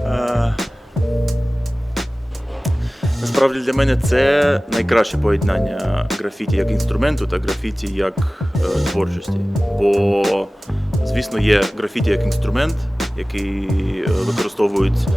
Е, Насправді для мене це найкраще поєднання графіті як інструменту та графіті як е, творчості. Бо, звісно, є графіті як інструмент, який е, використовують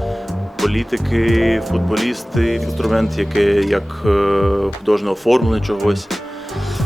політики, футболісти, інструмент, який як е, художнє оформлення чогось.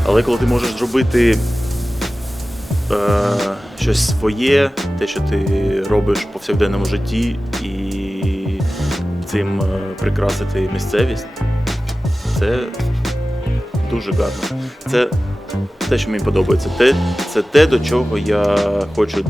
Але коли ти можеш зробити е, щось своє, те, що ти робиш в повсякденному житті, і цим е, прикрасити місцевість, це дуже гарно. Це те, що мені подобається. Те, це те, до чого я хочу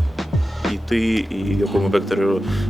йти і в якому векторі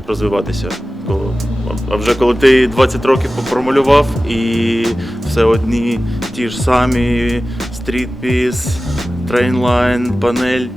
розвиватися. А вже коли ти 20 років промалював і все одні ті ж самі стрітпіс, трейнлайн, панель.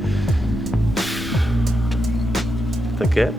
Таке.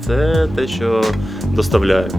Це те, що доставляє.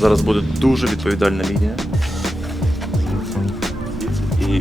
Зараз буде дуже відповідальна лінія. І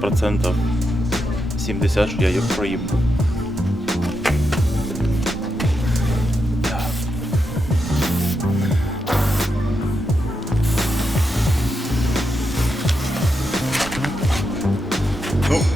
процентів 70 що я їх проїм.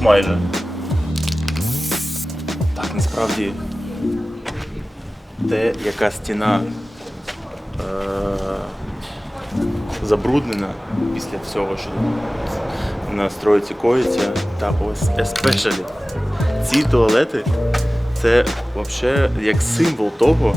Майже. Так, насправді те, яка стіна е- забруднена після всього, що на стройці коїться, та ось especially ці туалети це взагалі як символ того,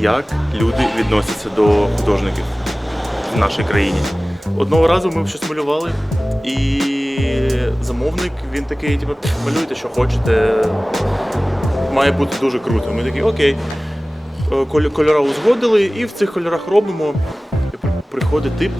як люди відносяться до художників в нашій країні. Одного разу ми щось малювали, і замовник він такий, типу, малюйте, що хочете. Має бути дуже круто. Ми такі, окей. Е, Кольора узгодили, і в цих кольорах робимо. Приходить тип,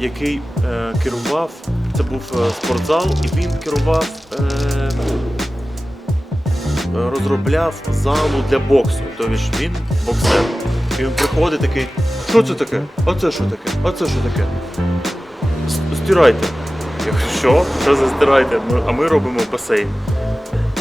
який е, керував. Це був е, спортзал, і він керував. Е, розробляв залу для боксу. Тобто він боксер. І він приходить такий, що це таке? А це що таке? А це що таке? Стирайте. Я кажу, що? Що за А ми робимо басейн.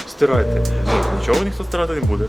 Стирайте. Ну, нічого ніхто стирати не буде.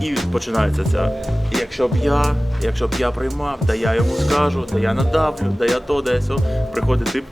І починається ця. Якщо б я, якщо б я приймав, да я йому скажу, да я надавлю, да я то, да я сьо. Приходить тип,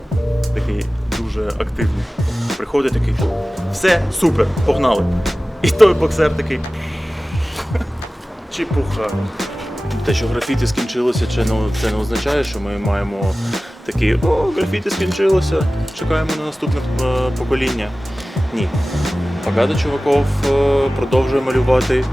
такий дуже активний. Приходить такий, все, супер, погнали. І той боксер такий. Чепуха. Те, що графіті скінчилося, чи ну, це не означає, що ми маємо такі о, графіті скінчилося, чекаємо на наступне е, покоління. Ні. Багато чуваків е, продовжує малювати,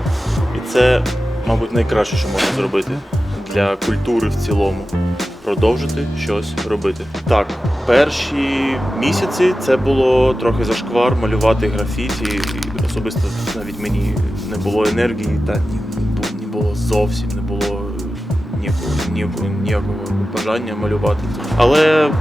і це, мабуть, найкраще, що можна зробити для культури в цілому. Продовжити щось робити. Так, перші місяці це було трохи зашквар малювати графіті. Особисто навіть мені не було енергії, та ні, було зовсім, не було ніякого, ніякого, ніякого бажання малювати. Але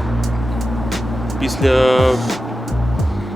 після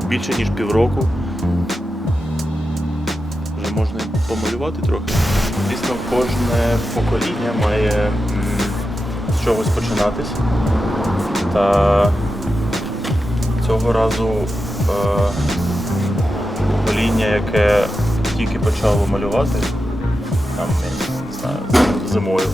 більше ніж півроку вже можна помалювати трохи. Звісно, кожне покоління має з чогось починатись. Та цього разу е, покоління, яке тільки почало малювати, там, не знаю, зимою,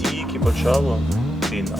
тільки почало війна.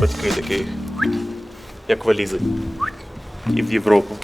Батьки такі, як валізи. І в Європу.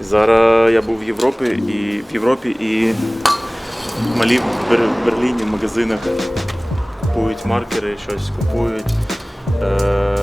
Зараз я був в Європі і в Європі і малі в Берліні в магазинах купують маркери, щось купують. Е,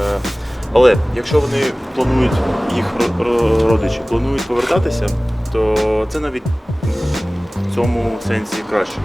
але якщо вони планують, їх ро- ро- родичі планують повертатися, то це навіть в цьому сенсі краще.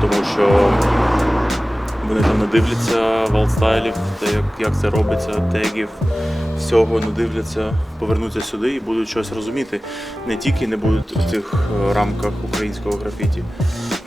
Тому що вони там надивляться валстайлів, те, як, як це робиться, тегів, всього надивляться, повернуться сюди і будуть щось розуміти. Не тільки не будуть в цих е, рамках українського графіті,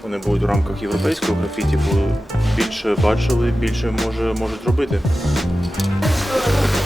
вони будуть в рамках європейського графіті, бо більше бачили, більше може, можуть робити.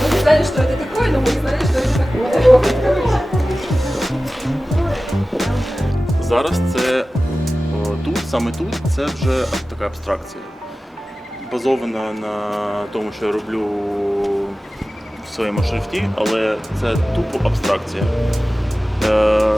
Мы не знали, что это такое, но мы не знали, что это такое. Зараз це тут, саме тут, це вже така абстракція. базована на тому, що я роблю в своєму шрифті, але це тупо абстракція. Е,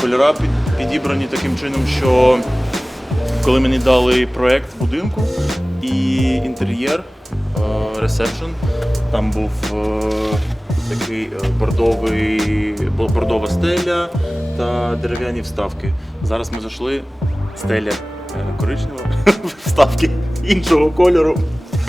кольора підібрані таким чином, що коли мені дали проект будинку і інтер'єр, е, ресепшн, там був е, такий е, бордовий, бордова стеля та дерев'яні вставки. Зараз ми зайшли, стеля е, коричнева, вставки іншого кольору.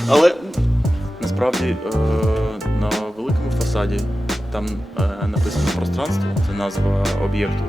Але насправді е, на великому фасаді там е, написано пространство, це назва об'єкту,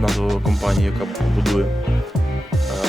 назва компанії, яка будує.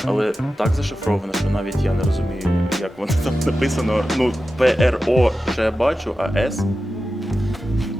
Але так зашифровано, що навіть я не розумію, як воно там написано. Ну, ПРО ще бачу, а С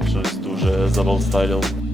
щось дуже завалстайлів.